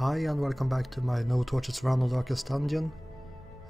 Hi and welcome back to my No Torches Run of Darkest Dungeon.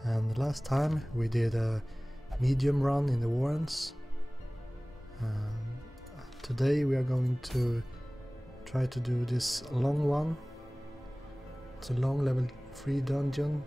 And last time we did a medium run in the Warrens. Um, today we are going to try to do this long one. It's a long level 3 dungeon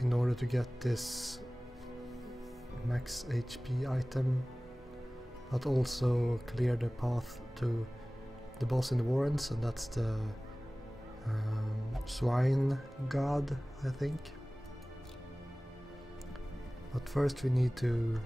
in order to get this max HP item but also clear the path to the boss in the Warrens and that's the um, Swine God I think. But first we need to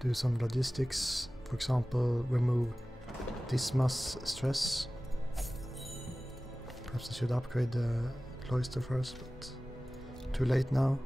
do some logistics, for example remove Dismas stress. Perhaps I should upgrade the cloister first, but too late now.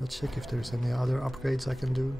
Let's check if there's any other upgrades I can do.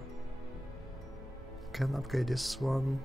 Can upgrade this one.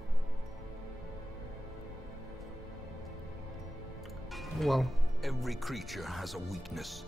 Well, Every creature has a weakness.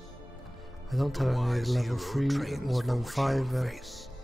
I don't have any level 3 or level 5 uh,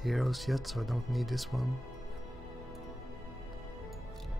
heroes yet, so I don't need this one.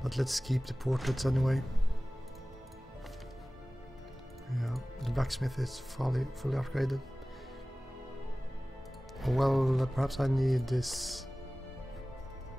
But let's keep the portraits anyway. Yeah, the blacksmith is fully fully upgraded. Oh, Well, uh, perhaps I need this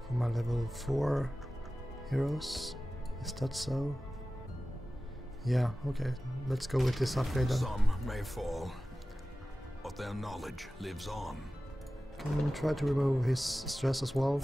for my level 4 heroes. Is that so? Yeah, okay. Let's go with this upgrade then. Some may fall, but their knowledge lives on. And try to remove his stress as well.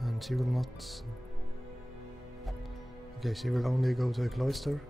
And she will not... Okay, she will only go to a cloister.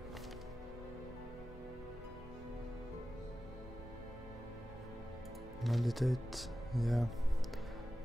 Meditate, yeah.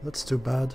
That's too bad.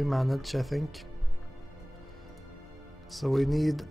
We manage, I think. So we need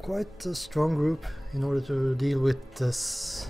quite a strong group in order to deal with this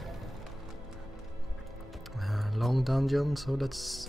uh, long dungeon. So let's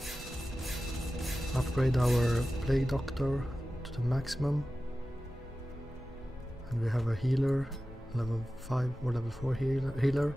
upgrade our plague doctor to the maximum. And we have a healer, level 5 or level 4 healer. healer.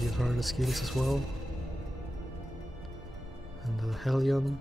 Give her the skills as well. And the Hellion.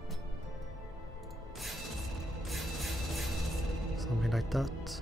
That.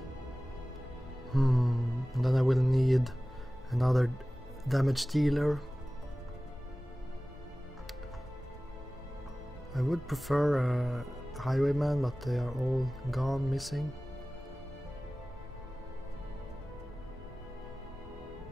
Hmm, and then I will need another damage dealer. I would prefer a highwayman, but they are all gone, missing.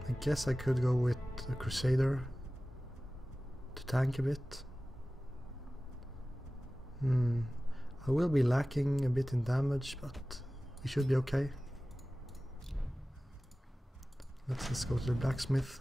I guess I could go with a crusader to tank a bit. Hmm, I will be lacking a bit in damage, but we should be okay. Let's just go to the blacksmith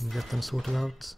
and get them sorted out.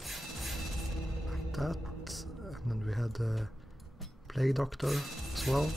Like that. And then we had the plague doctor as well.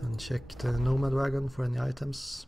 And check the nomad wagon for any items.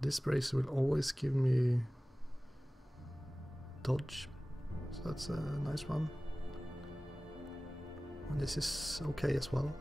This brace will always give me dodge. So that's a nice one. And this is okay as well.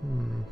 Hmm.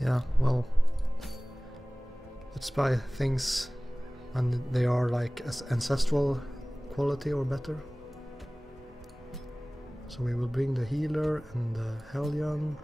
Yeah, well, let's buy things and they are like as ancestral quality or better. So we will bring the healer and the Hellion.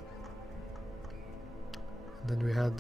then we had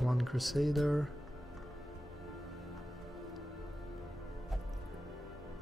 one crusader.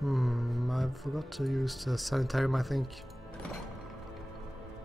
Hmm, I forgot to use the sanitarium, I think.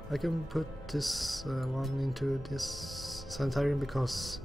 I can put this uh, one into this sanitarium because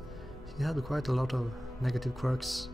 he had quite a lot of negative quirks.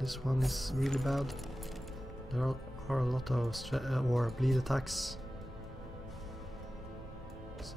This one is really bad. There are, are a lot of uh, or bleed attacks. So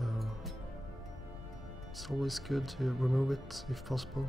it's always good to remove it if possible.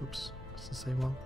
Oops, it's the same one.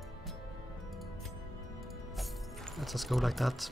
Let's just go like that.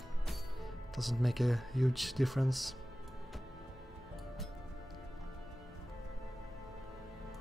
Doesn't make a huge difference.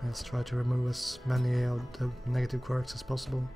Let's try to remove as many of the negative quirks as possible.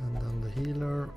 And then the healer.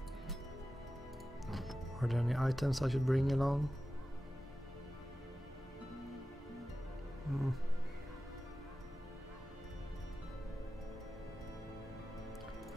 Are there any items I should bring along? Hmm.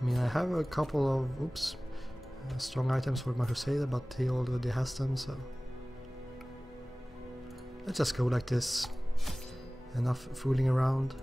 I mean, I have a couple of oops uh, strong items for my Crusader, but he already has them, so let's just go like this. Enough fooling around,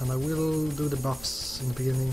and I will do the buffs in the beginning.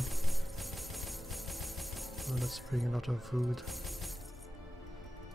Well, let's bring a lot of food.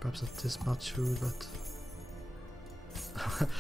Perhaps not this much food, but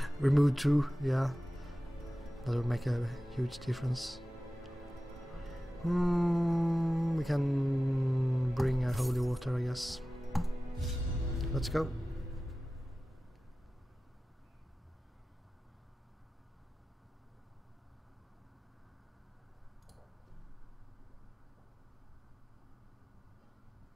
remove two, yeah, that will make a huge difference. Hmm, we can bring a holy water, I guess. Let's go.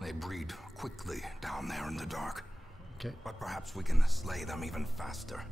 They breed quickly down there in the dark. Okay. But perhaps we can slay them even faster.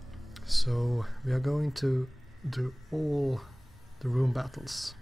So we are going to do all the room battles.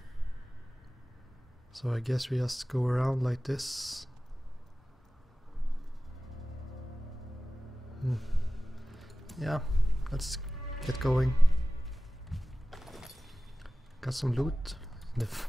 So I guess we just go around like this. Hmm. Yeah, let's get going. Got some loot. The f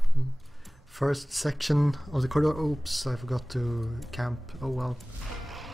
first section of the corridor. Oops, I forgot to camp. Oh well.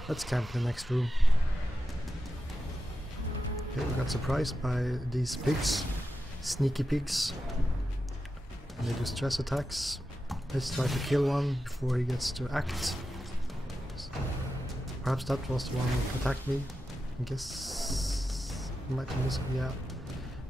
Let's camp in the next room. Okay, we got surprised by these pigs. Sneaky pigs. They do stress attacks. Let's try to kill one before he gets to act. Perhaps that was the one that attacked me. I guess... Might have missed yeah.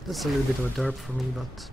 That's a little bit of a derp for me, but...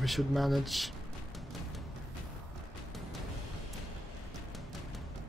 We should manage.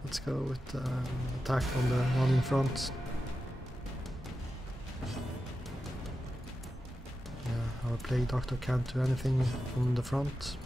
Let's go with um, attack on the one in front. Plague doctor can't do anything from the front.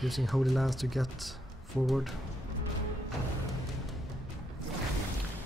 Using holy Lance to get forward.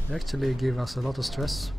They actually give us a lot of stress.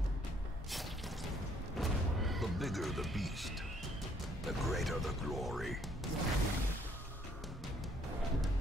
The bigger the beast, the greater the glory.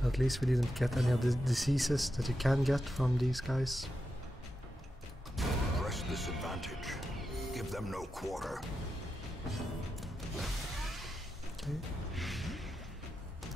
At least we didn't get any of the diseases that you can get from these guys.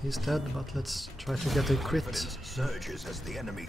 He's dead, but let's try to get a crit.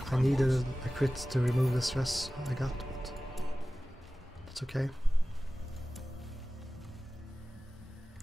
I needed a crit to remove the stress I got, but that's okay.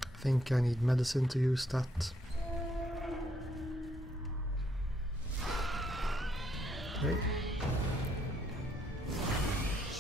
I think I need medicine to use that. Okay,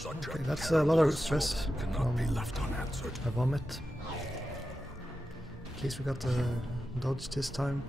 Okay, that's a lot of stress Cannot be left unanswered. I vomit. At least we got uh, the dodge this time.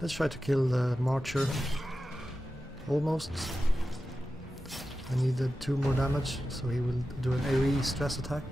Let's try to kill the marcher. Almost. I needed two more damage, so he will do an AoE stress attack.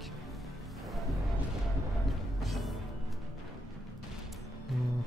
Hmm.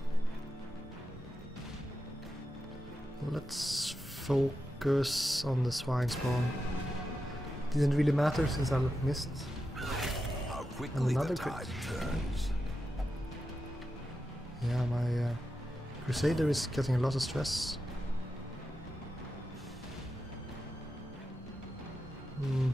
Let's focus on the swine spawn. Didn't really matter since I missed. How quickly another the tide turns. Yeah, my uh, Crusader is getting a lot of stress. Hmm.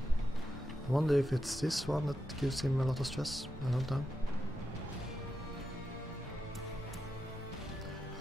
I wonder if it's this one that gives him a lot of stress. I don't know.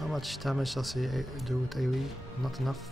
How much damage does he do with AoE? Not enough.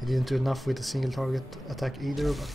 He didn't do enough with a single target attack either, but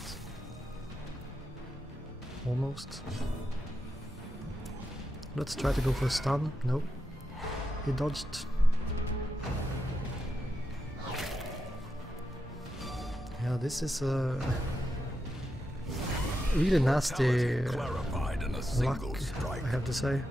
almost. Let's try to go for a stun. No. He dodged. Yeah, this is a really nasty Mortality clarified in a luck. I have to say.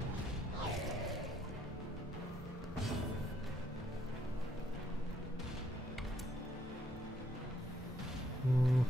Hmm.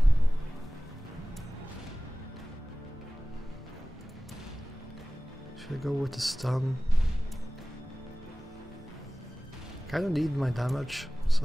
Should I go with the stun? Kinda need my damage, so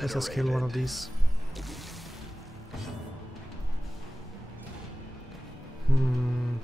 let's just kill one of these. Hmm.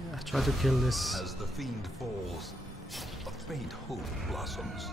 Yeah, try to kill this. As the fiend falls, a faint hope blossoms.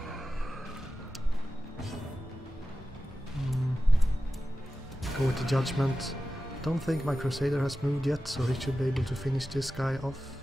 go with the judgment. Don't think my Crusader has moved yet, so he should be able to finish this guy off.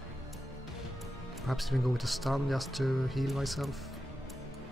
Perhaps even go with a stun just to heal myself.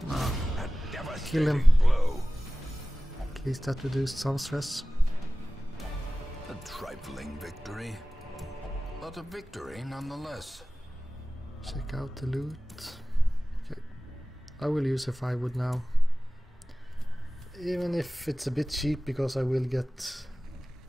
Nah, A Kill him. at least that reduced some stress. A trifling victory, but a victory nonetheless. Check out the loot. Okay. I will use a 5 wood now. Even if it's a bit cheap because I will get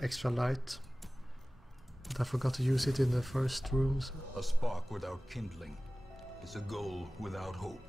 extra light. I forgot to use it in the first room. So. A spark without kindling is a goal without hope.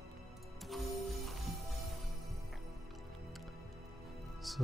so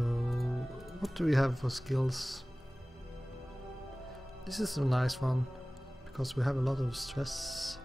what do we have for skills? This is a nice one because we have a lot of stress.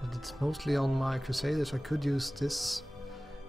But it's mostly on my crusaders. I could use this.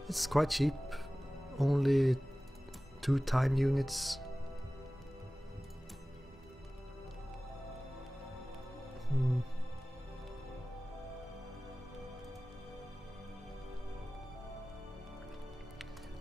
It's quite cheap. Only two time units.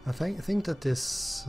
I think think that this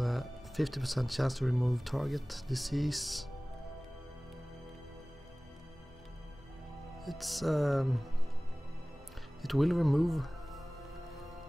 50% chance to remove target disease. It's um, it will remove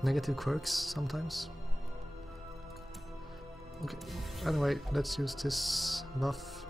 negative quirks sometimes. Okay, anyway, let's use this buff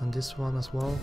and this one as well.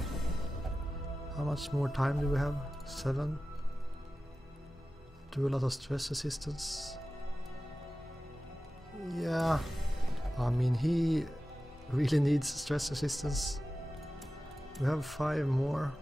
How much more time do we have? Seven. Do a lot of stress resistance. Yeah, I mean he really needs stress resistance. We have five more.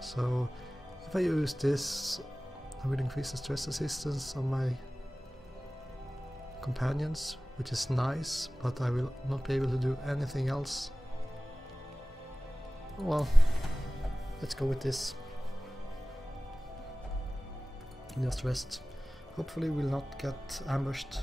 So if I use this, I will increase the stress resistance on my companions, which is nice, but I will not be able to do anything else. Well, let's go with this. Just rest. Hopefully we'll not get ambushed.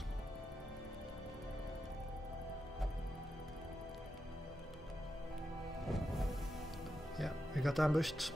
Yeah, we got ambushed.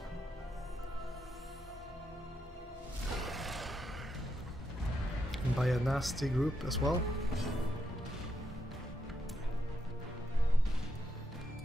By a nasty group as well.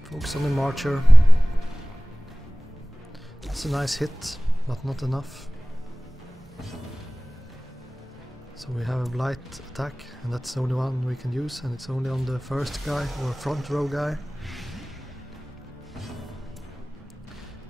Focus on the marcher. It's a nice hit, but not enough. So we have a blight attack, and that's the only one we can use, and it's only on the first guy, or front row guy.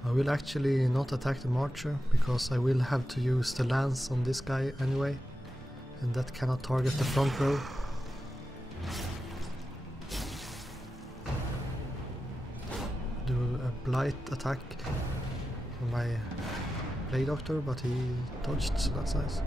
I will actually not attack the marcher, because I will have to use the lance on this guy anyway, and that cannot target the front row. Do a blight attack on my plague doctor, but he dodged, so that's nice.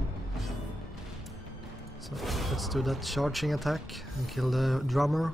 So let's do that charging attack and kill the drummer.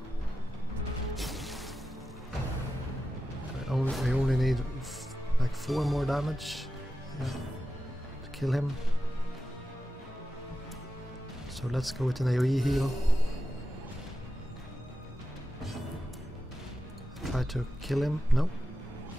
I only, we only need like four more damage yeah, to kill him. So let's go with an AoE heal. Try to kill him. No,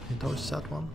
he dodged that one.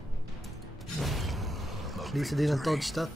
At least he didn't dodge that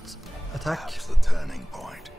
attack. The turning point.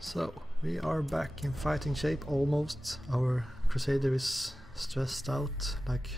So, we are back in fighting shape almost. Our Crusader is stressed out like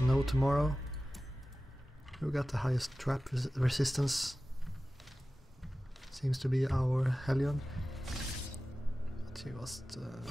no tomorrow. We got the highest trap res resistance. Seems to be our Hellion. But he was uh,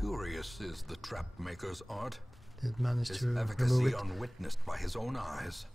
Curious is the trap maker's art. did manage His to remove it. unwitnessed by his own eyes.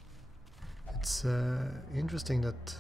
It's uh, interesting that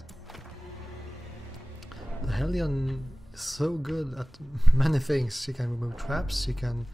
the Hellion is so good at many things. She can remove traps, she can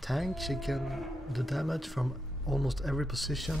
tank, she can do damage from almost every position.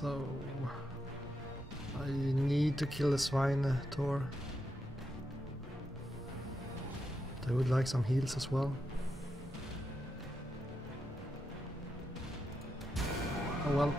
So I need to kill the swine Tor. I would like some heals as well. Oh well.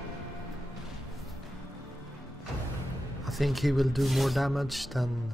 I think he will do more damage than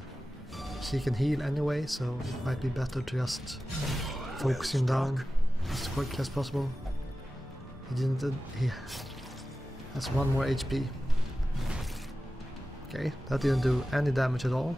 she can heal anyway, so it might be better to just focus him down. as quickly as possible. He didn't. He has one more HP. Okay, that didn't do any damage at all.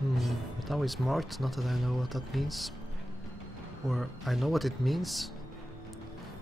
Hmm, but now he's marked, not that I know what that means. Or I know what it means,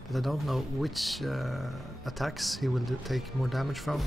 but I don't know which uh, attacks he will take more damage from.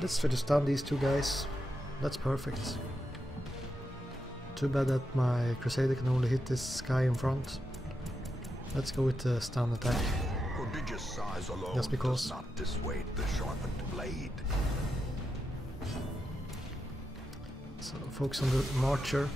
Let's try to stun these two guys. That's perfect. Too bad that my Crusader can only hit this guy in front. Let's go with the stun attack. Prodigious size alone Just because. not dissuade the sharpened blade. So focus on the Marcher.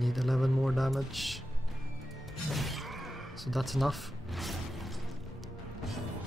Need 11 more damage. So that's enough.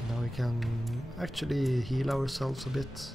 Now we can actually heal ourselves a bit.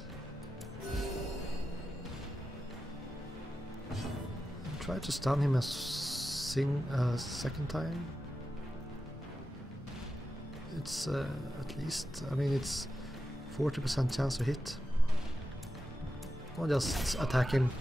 Try to stun him a sing a second time. It's uh, at least, I mean, it's 40% chance to hit. Or just attack him.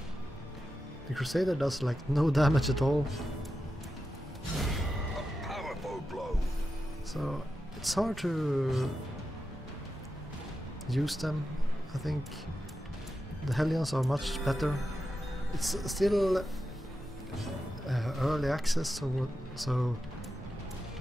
The Crusader does like no damage at all, so it's hard to use them. I think the Hellions are much better. It's still uh, early access, so so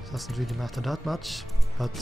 it doesn't really matter that much. But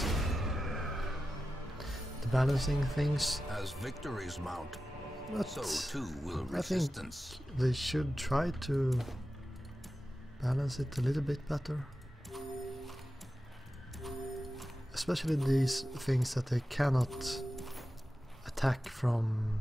the balancing things, As victories mount, but so too will I think- resistance. they should try to balance it a little bit better. Especially these things that they cannot attack from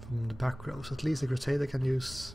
from the back rows. At least the Crusader can use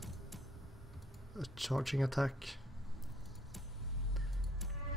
a charging attack.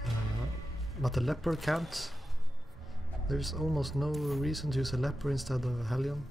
Uh, but the Leper can't. There's almost no reason to use a Leper instead of a Hellion.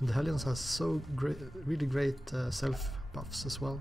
And the Hellions has so great, really great uh, self buffs as well.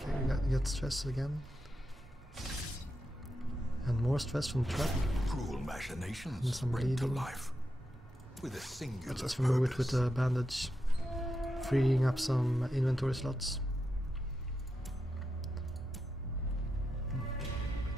Okay, we got, get stress again. And more stress from trap. Cruel machinations And some bring to life. With a singular Let's just remove it with a bandage. Freeing up some inventory slots.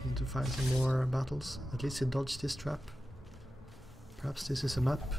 Need to find some more battles. At least he dodged this trap. Perhaps this is a map.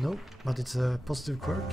No, but it's a positive quirk.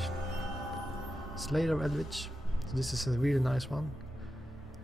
Slayer of Eldritch. So this is a really nice one.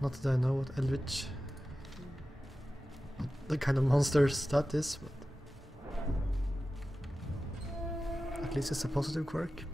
Not that I know what Eldritch... the kind of monsters that is, but... At least it's a positive quirk.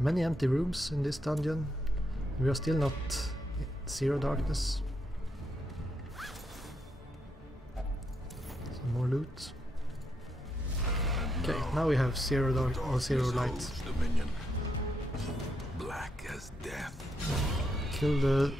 Many empty rooms in this dungeon. We are still not zero darkness. Some more loot. Okay, now we have zero dark or zero light. Black as death. Kill the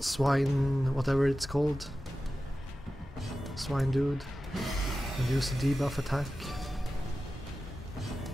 swine, whatever it's called. Swine dude. And use the debuff attack.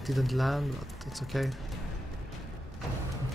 Didn't land, but it's okay.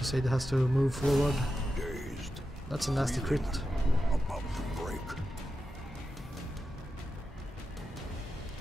Crusader has to move forward. That's a nasty crit. About to break.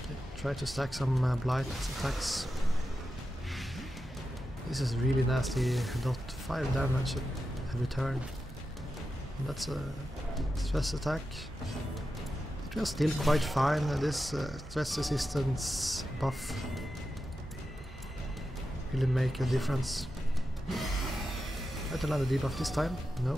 Okay, try to stack some uh, blight attacks. This is really nasty. Dot 5 damage every turn. That's a stress attack. It was still quite fine. uh, This uh, stress resistance buff really make a difference. To land a debuff this time. No.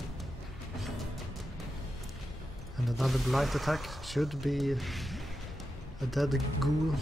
And another blight attack should be a dead ghoul.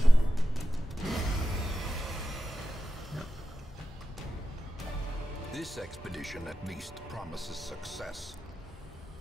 This expedition at least promises success.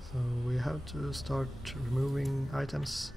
So we have to start removing items.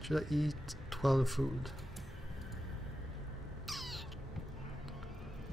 Should I eat 12 food?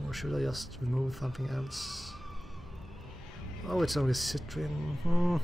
Or should I just remove something else? Oh, it's only citrine. Hmm.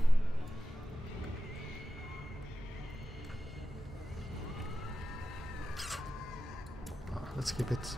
Ah, let's keep it.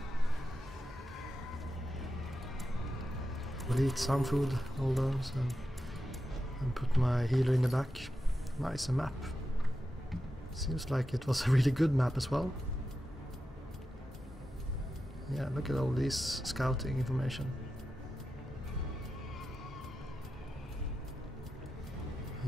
We'll eat some food, although, so and put my healer in the back. Nice, a map. Seems like it was a really good map as well. Yeah, look at all this scouting information.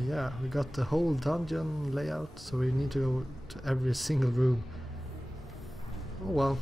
Yeah, we got the whole dungeon layout, so we need to go to every single room. Oh well.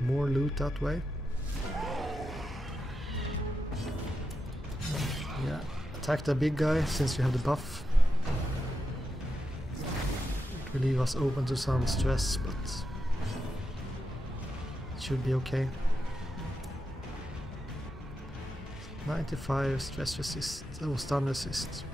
More loot that way. Yeah, attack the big guy since you have the buff. It will leave us open to some stress, but it should be okay. 95 stress resist, oh stun resist.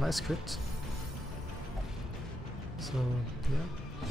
Nice crit. So yeah.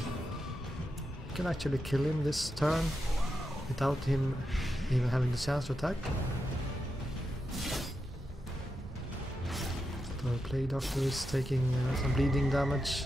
You can actually kill him this turn without him even having the chance to attack. The plague Doctor is taking uh, some bleeding damage.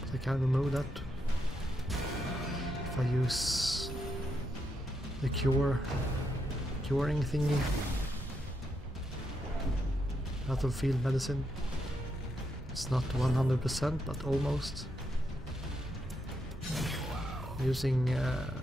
But I can remove that if I use the cure curing thingy. Battlefield medicine. It's not 100% but almost. Using uh,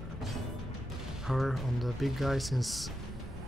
her on the big guy since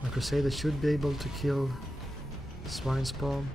my Crusader should be able to kill swine spawn.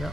Yeah.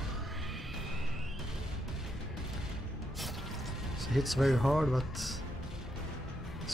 She hits very hard but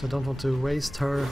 I don't want to waste her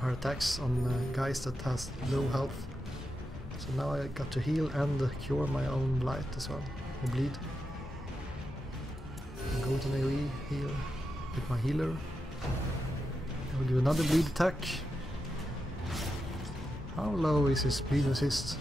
her attacks on uh, guys that has low health. So now I got to heal and cure my own blight as well, or bleed. Go to an AoE, heal with my healer. I will do another bleed attack. How low is his bleed resist?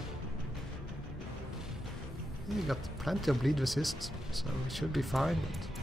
He got plenty of bleed resist, so it should be fine, but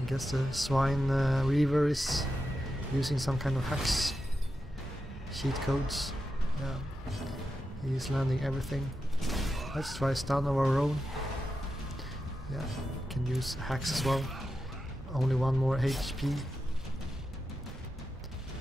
I guess the Swine uh, Reaver is using some kind of hacks, cheat codes. Yeah, he's landing everything. Let's try stun of our own. Yeah, can use hacks as well. Only one more HP.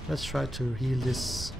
Let's try to heal this.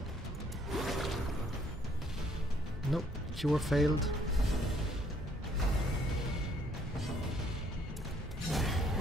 Nope, cure failed.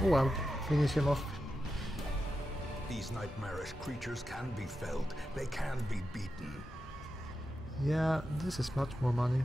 Oh well, finish him off. These nightmarish creatures can be felled. They can be beaten. Yeah, this is much more money.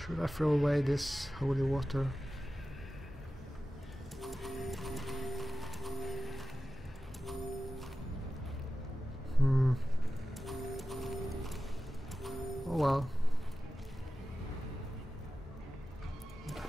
Should I throw away this holy water? Hmm. Oh well.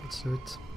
Let's do it.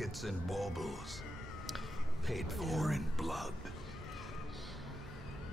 And baubles. Paid for in blood.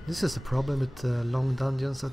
This is the problem with uh, long dungeons that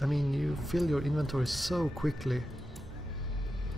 I mean you fill your inventory so quickly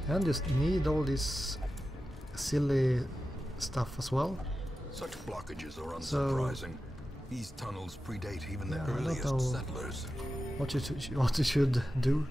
and just need all this silly stuff as well. Such blockages are So- unsurprising. These tunnels predate even the Yeah, earliest settlers. What you what you should do.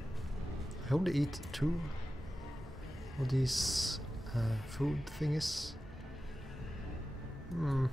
I only eat two of these uh, food thingies. Hmm.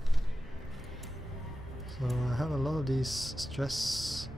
So I have a lot of these stress.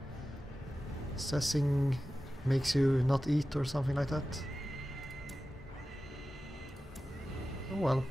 Stressing makes you not eat or something like that. Oh well.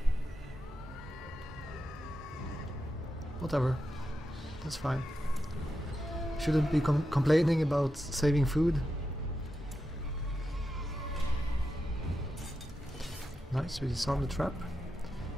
Whatever. That's fine. Shouldn't be com complaining about saving food. Nice, we disarmed the trap.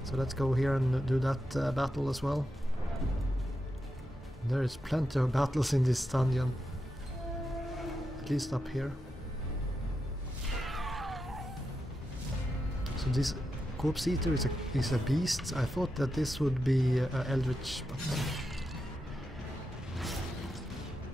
So let's go here and do that uh, battle as well. There is plenty of battles in this dungeon. At least up here. So this corpse eater is a is a beast. I thought that this would be uh, eldritch, but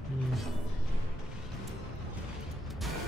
Hmm.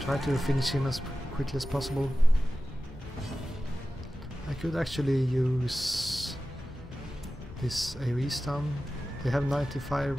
Try to finish him as quickly as possible. I could actually use this AoE stun. They have 95%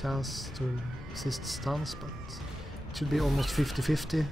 chance to resist stuns, but it should be almost 50-50. Yeah,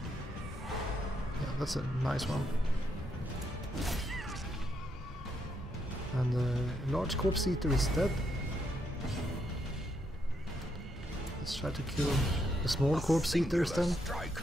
that's a nice one. And uh, large corpse eater is dead. Let's try to kill the small corpse eaters then. Strike.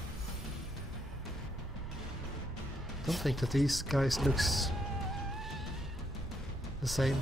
Don't think that these guys looks the same.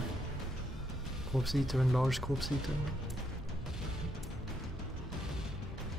Corpse eater and large corpse eater.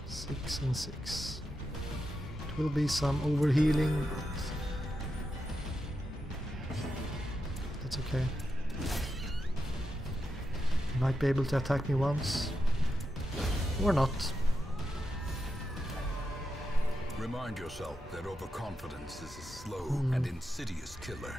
Six and six. It will be some overhealing, but that's okay. Might be able to attack me once. Or not. Remind yourself that overconfidence is a slow Hmm. and insidious killer.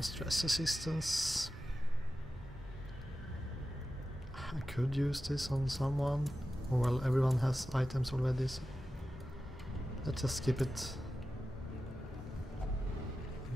Stress resistance. I could use this on someone. Oh, well, everyone has items already, so let's just skip it.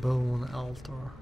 Bone altar.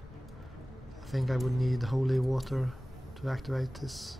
I think I would need holy water to activate this.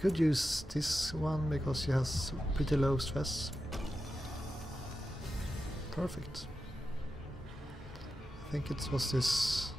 Could use this one because she has pretty low stress. Perfect. I think it was this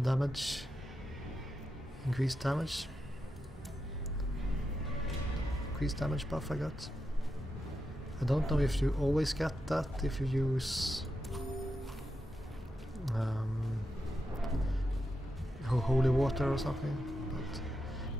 damage, increased damage, increased damage buff I got. I don't know if you always get that if you use um, holy water or something.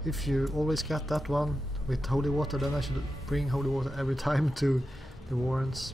If you always get that one with holy water, then I should bring holy water every time to the Warrens.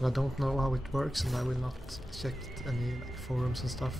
But I don't know how it works and I will not check any like, forums and stuff.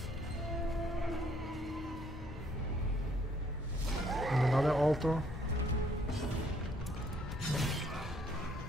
And another altar.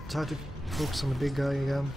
Try to focus on the big guy again.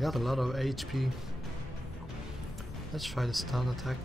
Got a lot of HP. Let's try the stun attack.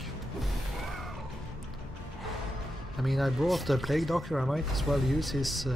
I mean, I brought the Plague Doctor, I might as well use his uh,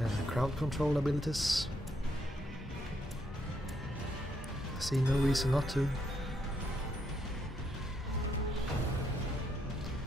uh, crowd control abilities. I see no reason not to.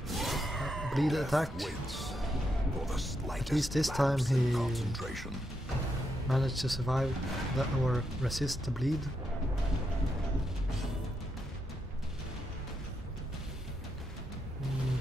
Uh, Bleed attack. Waits for the slightest least this time he-. Managed to survive that or resist the bleed. Hmm.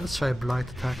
Let's try a blight attack.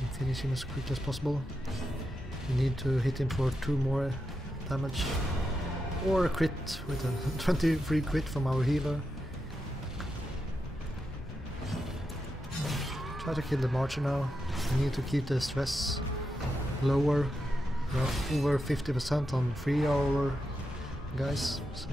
And finish him as quickly as possible. You need to hit him for two more damage. Or a crit with a 23 crit from our healer. Try to kill the marcher now. We need to keep the stress lower. We're over 50% on three hour guys, so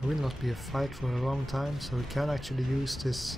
there will not be a fight for a long time, so we can actually use this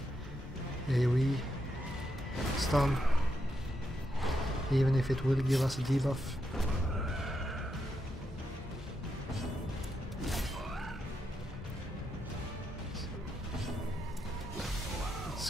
AoE stun, even if it will give us a debuff.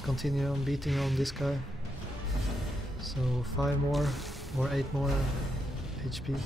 Continue on beating on this guy. So five more or eight more HP.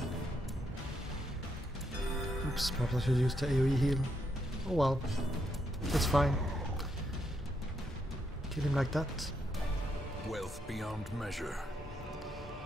Oops, perhaps I should use the AoE heal. Oh well, that's fine. Kill him like that. Wealth beyond measure.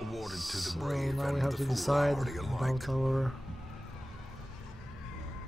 Awarded to the So brave now we have to decide about our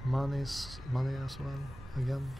monies, money as well again.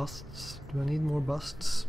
Busts. Do I need more busts?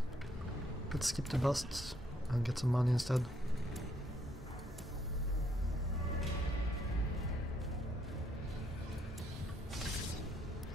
Let's skip the busts and get some money instead.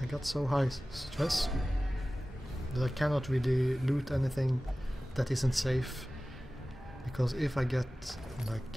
I got so high stress that I cannot really loot anything that isn't safe. Because if I get like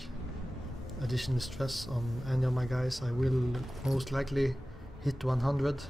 additional stress on any of my guys, I will most likely hit 100.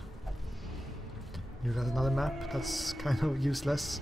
You got another map that's kind of useless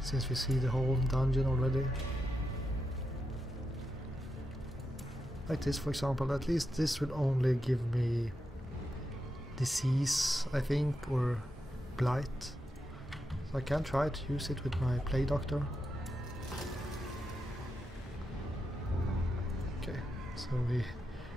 since we see the whole dungeon already. Like this for example, at least this will only give me disease, I think, or blight. So So I can try to use it with my plague doctor. Okay, so we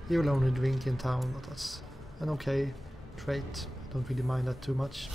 he will only drink in town, but that's an okay trait. I don't really mind that too much.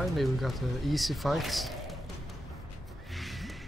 Finally we got uh, easy fights.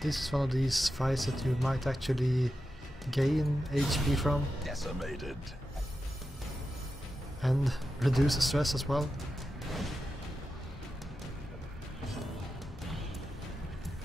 This is one of these fights that you might actually gain HP from Decimated. and reduce the stress as well.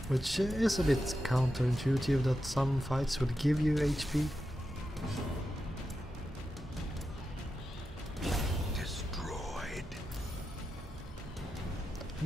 Which is a bit counterintuitive that some fights will give you HP.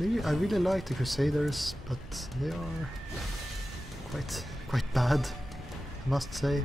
Maybe I really like the Crusaders, but they are quite quite bad, I must say.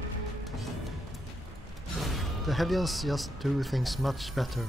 The Hellions just do things much better.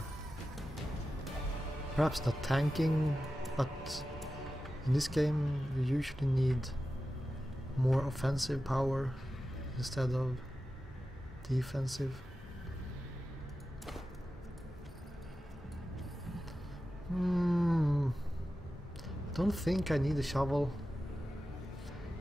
Perhaps not tanking, but in this game you usually need more offensive power instead of defensive. Hmm. Don't think I need a shovel,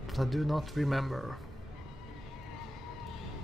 but I do not remember.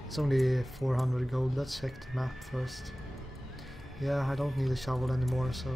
It's only 400 gold, let's check the map first. Yeah, I don't need a shovel anymore, so...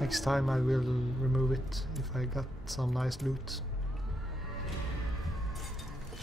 Next time I will remove it if I got some nice loot.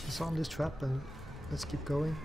Disarm this trap and let's keep going.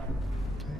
Okay.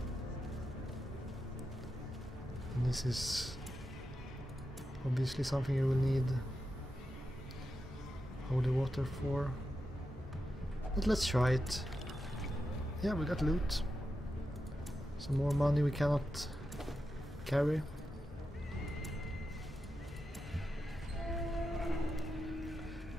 And this is obviously something you will need holy water for. But let's try it. Yeah, we got loot. Some more money we cannot carry.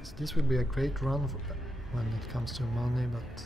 So this will be a great run when it comes to money, but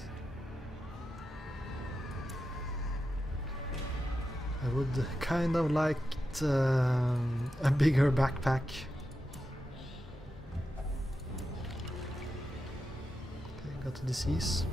I would kind of like um, a bigger backpack. Okay, got a disease.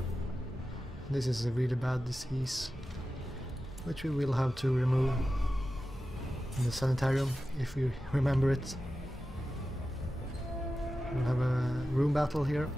This is a really bad disease, which we will have to remove in the sanitarium if we remember it. We'll have a room battle here.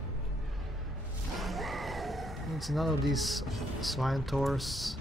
It's none of these Swinetaurs.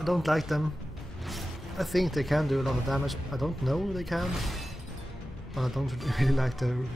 I don't like them. I think they can do a lot of damage. I don't know they can. But I don't really like the,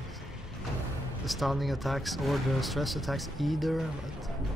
the stunning attacks or the stress attacks either. But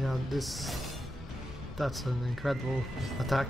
yeah, this that's an incredible attack.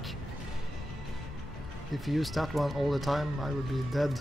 If you use that one all the time, I would be dead.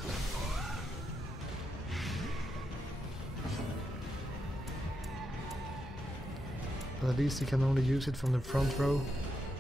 But at least you can only use it from the front row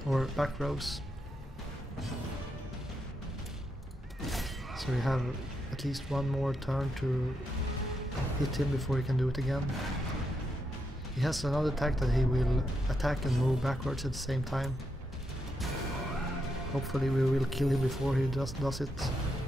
or back rows. So we have at least one more turn to hit him before he can do it again. He has another attack that he will attack and move backwards at the same time. Hopefully we will kill him before he does, does it.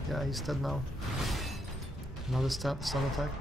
Yeah, he's dead now. Another stun, attack.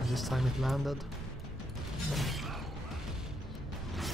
And this time it landed.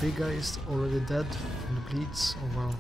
Big guy is already dead from the bleeds. Oh well.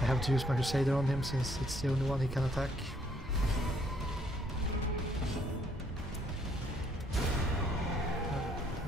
I have to use my Crusader on him since it's the only one he can attack.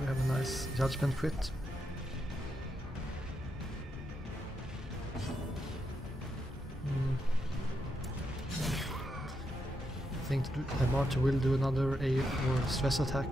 We have a nice judgment crit. Hmm. I think the Martyr will do another A or stress attack.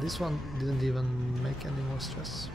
This one didn't even make any more stress.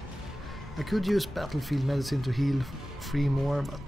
I could use battlefield medicine to heal three more, but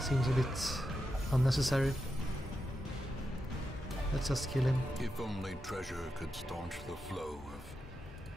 seems a bit unnecessary. Let's just kill him. If only treasure could staunch the flow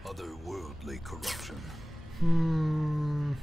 of otherworldly corruption. Hmm.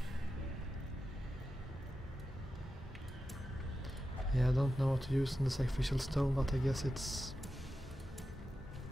Yeah, I don't know what to use in the sacrificial stone, but I guess it's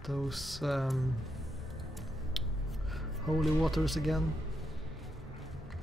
those um, holy waters again.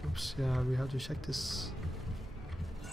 Oops, yeah, we have to check this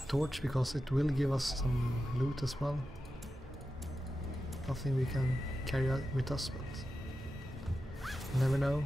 torch because it will give us some loot as well. Nothing we can carry out with us, but never know.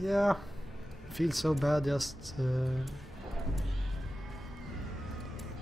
Yeah, feels so bad just uh,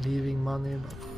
leaving money, but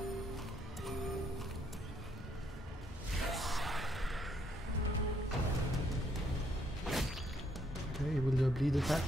We'll do a bleed attack.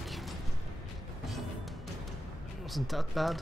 Wasn't that bad.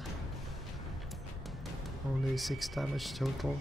Only 6 damage total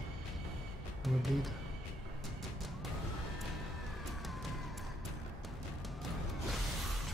on the bleed.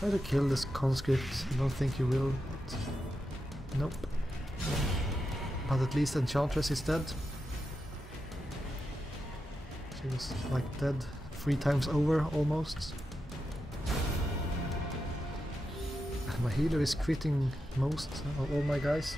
Try to kill this conscript. I don't think you will, but nope. But at least Enchantress is dead. She was like dead three times over almost. Healer is critting most of all my guys.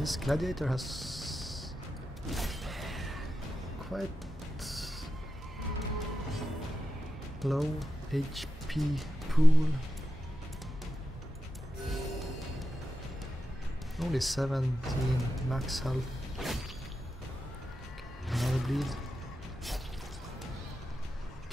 This gladiator has quite low HP pool. Only 17 max health. Another bleed.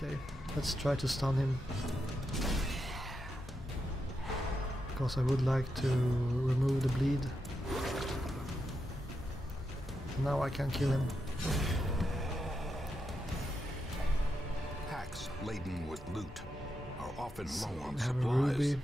Okay, let's try to stun him. Because I would like to remove the bleed. Now I can kill him. Packs laden with loot are often So low on I have a supplies. ruby.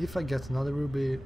If I get another ruby,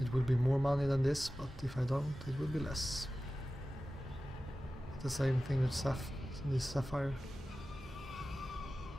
it will be more money than this, but if I don't, it will be less. The same thing with Saph this sapphire.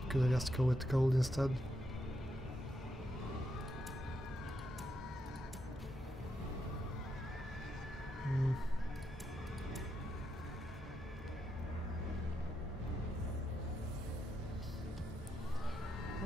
Could I just go with gold instead? Hmm.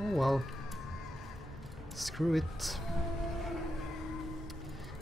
Oh well. Screw it.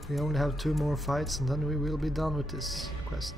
We only have two more fights and then we will be done with this quest.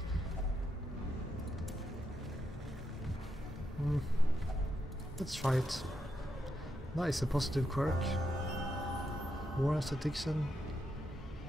Hmm. Let's try it. Nice, a positive quirk. Warren's addiction.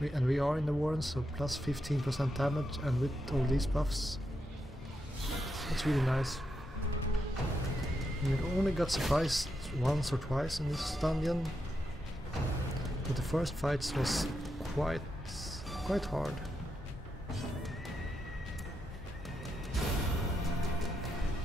We, and we are in the Warren, so plus 15% damage and with all these buffs. That's really nice. We only got surprised once or twice in this dungeon. But the first fights was quite quite hard.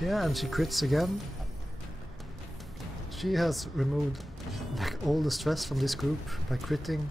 Yeah, and she crits again. She has removed like all the stress from this group by critting.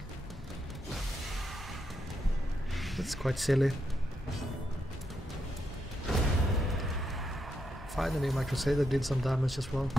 That's quite silly. Finally, my Crusader did some damage as well.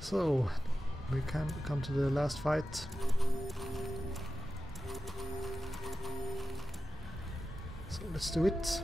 So, we can come to the last fight. So let's do it.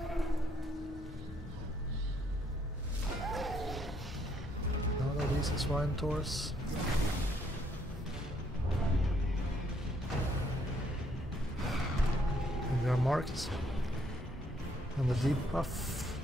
Swine. And we are marked. And the deep buff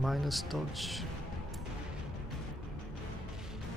minus dodge.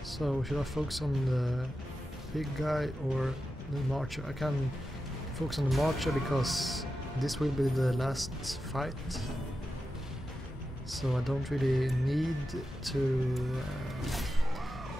So should I focus on the big guy or the marcher? I can focus on the marcher because this will be the last fight. So I don't really need to uh,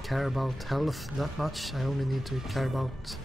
care about health that much. I only need to care about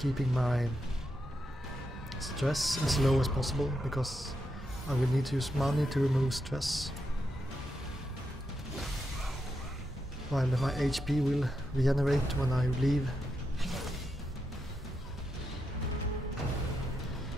keeping my stress as low as possible because I will need to use money to remove stress. While my HP will regenerate when I leave.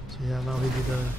So yeah, now he did a,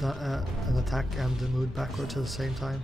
the, uh, an attack and moved backwards at the same time.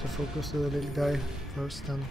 To focus the little guy first then.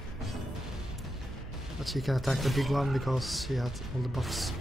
But she can attack the big one because she had all the buffs.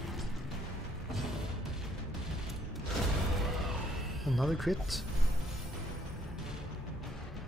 Another crit.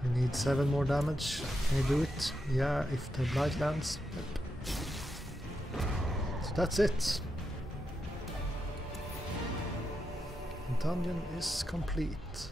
We need 7 more damage. Can you do it? Yeah, if the blight lands. Yep. So that's it. The dungeon is complete.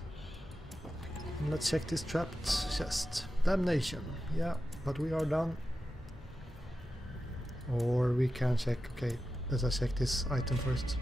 And let's check this trapped chest. Damnation. Yeah, but we are done. Or we can check, okay, let us check this item first.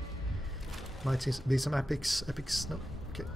Might be some epics, epics, no, okay.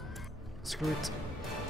Screw it.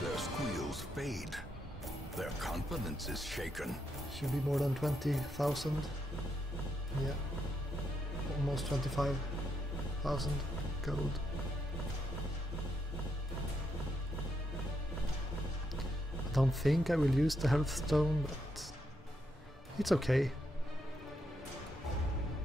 Their squeals fade. Their confidence is shaken. Should be more than 20,000. Yeah. Almost 25,000 gold. I don't think I will use the health stone, but it's okay.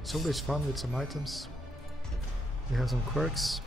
It's always fun with some items. We have some quirks.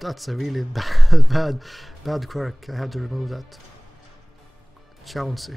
That's a really bad, bad, bad quirk. I had to remove that. Chauncey.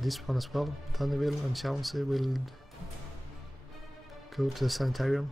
This one as well. Thunderville and Chauncey will go to the sanitarium.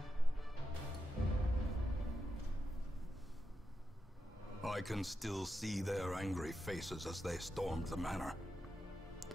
I can still see their angry faces as they stormed the manor.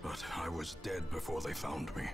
But I was dead before they found me.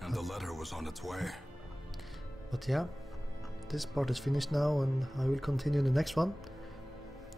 And the letter was on its way. But yeah, this part is finished now and I will continue in the next one.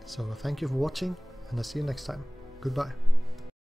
So thank you for watching and I'll see you next time. Goodbye.